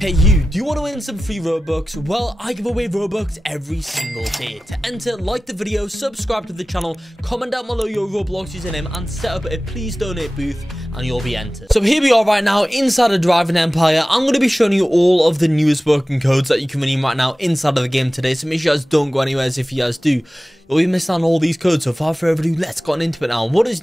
Hey you, do you want to win some free Robux? Well, I give away Robux every single day. To enter, like the video, subscribe to the channel, comment down below your Roblox username, and set up a please donate booth, and you'll be entered. So here we are right now, inside of Driving Empire. I'm going to be showing you all of the newest working codes that you can redeem right now inside of the game today, so make sure you guys don't go anywhere, if you guys do, you'll be missing on all these codes. So far further ado, let's get into it now. What is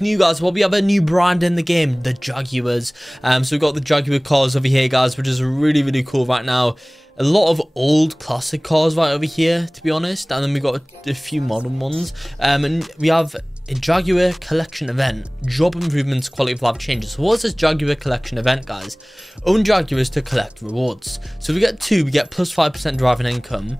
new, guys? Well, we have a new brand in the game, the Jaguars. Um, so we've got the Jaguar cars over here, guys, which is really, really cool right now. A lot of old classic cars right over here, to be honest. And then we've got a, a few modern ones. Um, and we have a Jaguar collection event, job improvements, quality of life changes. So what's this Jaguar collection event, guys? Own Jaguars to collect rewards. So if we get two, we get plus 5% driving income.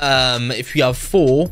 Um, if we have four,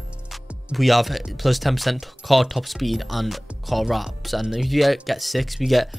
we have plus 10% car top speed and car wraps. And if you get six, we get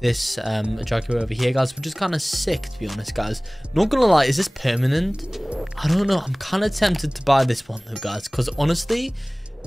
this um Jaguar over here, guys, which is kind of sick, to be honest, guys. Not gonna lie, is this permanent? I don't know. I'm kind of tempted to buy this one, though, guys, because honestly,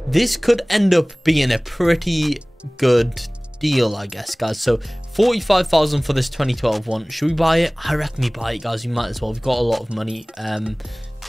this could end up being a pretty good deal, I guess, guys. So 45,000 for this 2012 one. Should we buy it? I reckon we buy it, guys. We might as well. We've got a lot of money. Um,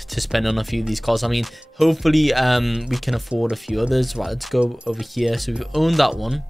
to spend on a few of these cars. I mean, hopefully um, we can afford a few others. Right, let's go over here. So we've owned that one.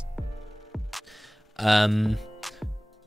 Um,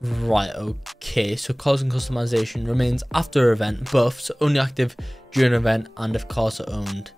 right, okay. So cars and customization remains after event buffs, only active during event, and if cars are owned,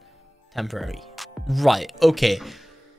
temporary. Right, okay.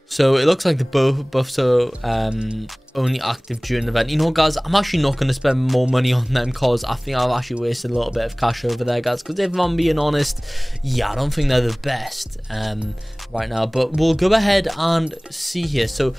So it looks like the buff buffs are um, only active during the event. You know, guys, I'm actually not going to spend more money on them because I think I've actually wasted a little bit of cash over there, guys. Because if I'm being honest, yeah, I don't think they're the best um, right now. But we'll go ahead and see here. So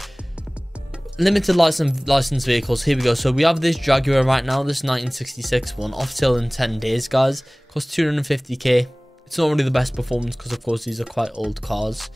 limited license license vehicles here we go so we have this jaguar right now this 1966 one off sale in 10 days guys cost 250k it's not really the best performance because of course these are quite old cars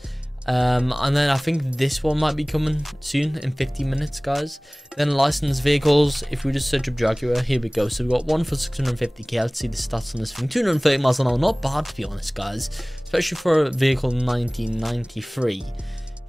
um, and then I think this one might be coming soon in 50 minutes, guys. Then licensed vehicles, if we just search up Jaguar, here we go. So we've got one for 650k. Let's see the stats on this thing. 230 miles an hour, not bad to be honest, guys. Especially for a vehicle 1993.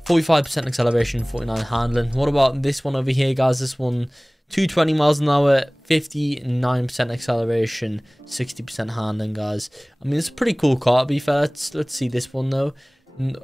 45% acceleration, 49 handling. What about this one over here, guys? This one, 220 miles an hour, 59% acceleration, 60% handling, guys. I mean, it's a pretty cool car, to be fair. Let's, let's see this one, though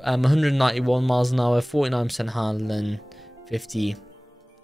um, 191 miles an hour, 49% handling, 50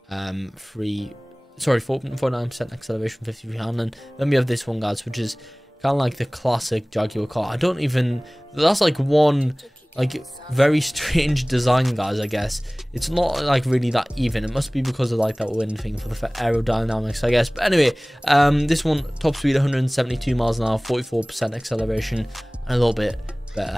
um, free, sorry, 49% acceleration, 50 free handling. Then we have this one, guys, which is kind of like the classic Jaguar car. I don't even, that's like one, like, very strange design, guys, I guess. It's not, like, really that even. It must be because of, like, that wind thing for the aerodynamics, I guess. But anyway, um, this one, top speed 172 miles an hour, 44% acceleration, and a little bit better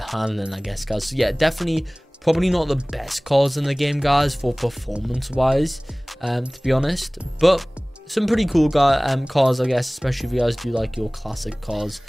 handling, I guess, guys. So yeah, definitely probably not the best cars in the game, guys, for performance-wise, um, to be honest. But some pretty cool guy, um, cars, I guess, especially if you guys do like your classic cars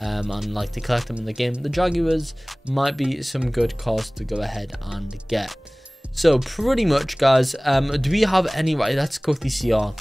um, and like to collect them in the game. The Jaguars might be some good cars to go ahead and get. So pretty much, guys, um, do we have any, right, let's quickly see our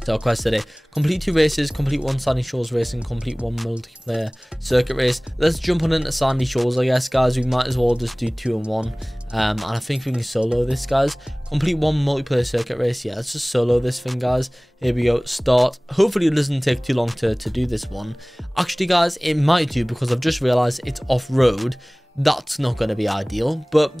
so quest today. Complete two races, complete one Sandy Shores race, and complete one multiplayer circuit race. Let's jump on into Sandy Shores, I guess, guys. We might as well just do two and one. Um, and I think we can solo this, guys. Complete one multiplayer circuit race. Yeah, let's just solo this thing, guys. Here we go. Start. Hopefully, it doesn't take too long to, to do this one. Actually, guys, it might do because I've just realized it's off-road that's not going to be ideal but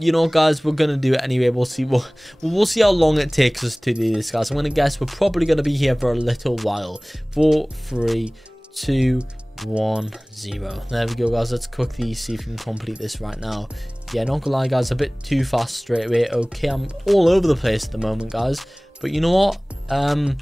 you know guys we're going to do it anyway we'll see what we'll, we'll see how long it takes us to do this guys i'm going to guess we're probably going to be here for a little while four three two one zero. There we go guys. Let's quickly see if we can complete this right now. Yeah not gonna lie guys a bit too fast straight away. Okay i'm all over the place at the moment guys. But you know what? Um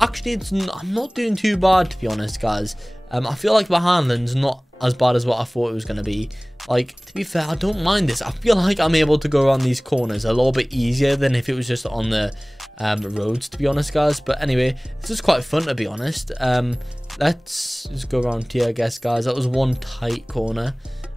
actually it's i'm not doing too bad to be honest guys. Um i feel like my handling's not as bad as what i thought it was going to be. Like, to be fair, I don't mind this. I feel like I'm able to go around these corners a little bit easier than if it was just on the um, roads, to be honest, guys. But anyway, this is quite fun, to be honest. Um, let's just go around here, I guess, guys. That was one tight corner.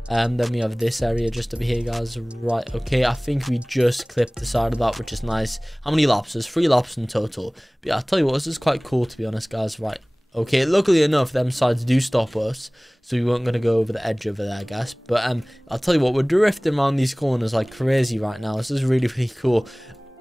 Um, then we have this area just over here, guys. Right, okay. I think we just clipped the side of that, which is nice. How many laps? There's three laps in total. But yeah, I'll tell you what, this is quite cool, to be honest, guys. Right, Okay, luckily enough, them sides do stop us, so we weren't going to go over the edge over there, I guess. But um, I'll tell you what, we're drifting around these corners like crazy right now. This is really, really cool.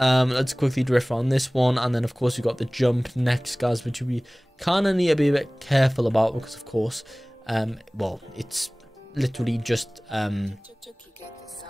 Um, let's quickly drift on this one. And then, of course, we've got the jump next, guys, which we kind of need to be a bit careful about because, of course, um, well, it's literally just, um,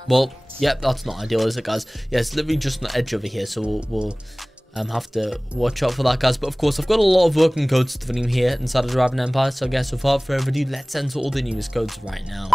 well, yep, that's not ideal, is it, guys? Yeah, it's literally just on the edge over here, so we'll, we'll um, have to watch out for that, guys. But, of course, I've got a lot of working codes to redeem here inside of Driving Empire, so I guess without further ado, let's enter all the newest codes right now.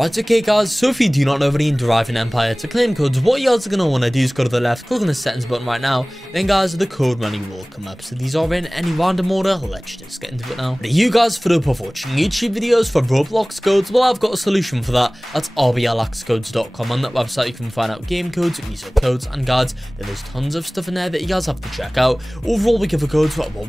Right, okay guys, so if you do not know any Driving Empire to claim codes, what you guys are going to want to do is go to the left, click on the settings button right now, then guys, the code menu will come up. So these are in any random order, let's just get into it now. Now you guys, for the of watching YouTube videos for Roblox codes, well I've got a solution for that. That's rblxcodes.com. On that website you can find out game codes, user codes, and guides. There's tons of stuff in there that you guys have to check out. Overall, we give a code for about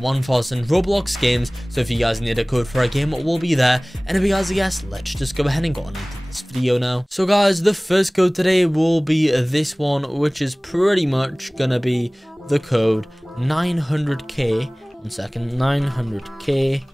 1000 Roblox games, so if you guys need a code for a game, it will be there. And if you guys are yes, let's just go ahead and go on into this video now. So guys, the first code today will be this one, which is pretty much gonna be the code 900k. One second, 900k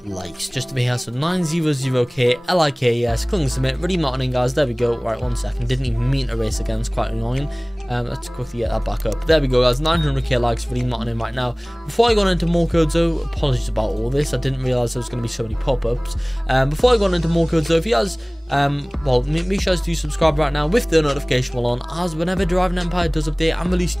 likes just to be here so 900k likes clicking submit ready mounting guys there we go right one second didn't even mean to race again it's quite annoying um, let's quickly get that back up. There we go, guys. 900k likes really not right now. Before I go into more codes, though, apologies about all this. I didn't realize there was going to be so many pop-ups. Um, before I go into more codes, though, if you guys, um, well, make sure to subscribe right now with the notification bell on, as whenever Driving Empire does update and release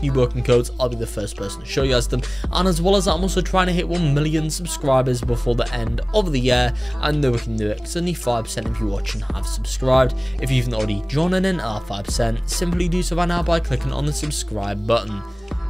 new working codes, I'll be the first person to show you guys them. And as well as that, I'm also trying to hit 1 million subscribers before the end of the year. I know we can do it because only 5% of you watching have subscribed. If you've not already joined in at 5%, simply do so right now by clicking on the subscribe button.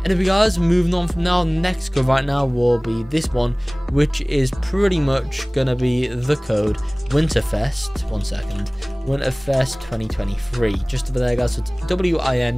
Anyway guys, moving on from now, next code right now will be this one, which is pretty much going to be the code Winterfest, one second, Winterfest 2023, just over there guys, so it's W-I-N-T-E-R-F-E-S-T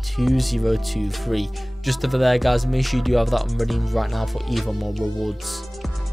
2023, just over there guys, make sure you do have that one redeemed right now for even more rewards.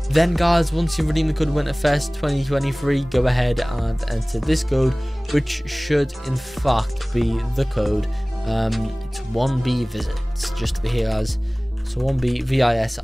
Then guys, once you redeem the code Winterfest 2023, go ahead and enter this code, which should in fact be the code. Um, it's 1B visits, just to be here guys. So 1B VIS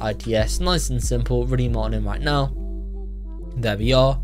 nice and simple, redeem on in right now. There we are.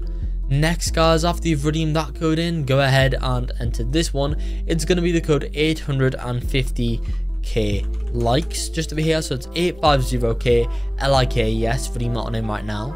Next guys, after you've redeemed that code in, go ahead and enter this one. It's going to be the code 850 k likes just over here so it's 850k likes redeem that on him right now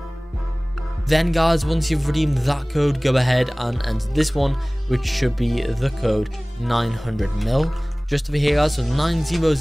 then guys once you've redeemed that code go ahead and enter this one which should be the code 900 mil just over here guys so 900 mil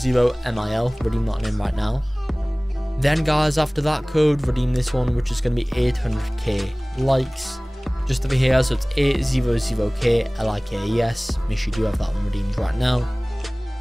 redeem that on him right now. Then guys after that code redeem this one which is going to be 800k likes. Just over here so it's 800k likes make sure you do have that one redeemed right now.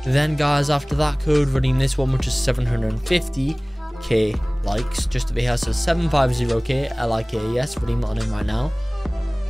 Then guys, after that code, redeem this one, which is 750k likes, just over here, so 750k L-I-K-E-S, running on in right now.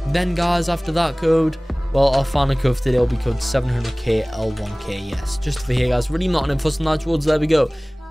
Then guys, after that code, well, our final code for today will be code 700k L1k, yes. Just for here, guys, on in for some large rewards, there we go.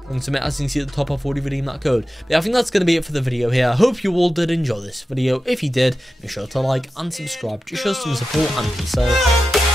And submit as you can see at the top, I've already redeemed that code. But yeah, I think that's going to be it for the video here. I hope you all did enjoy this video. If you did, make sure to like and subscribe. Just show some support and peace out.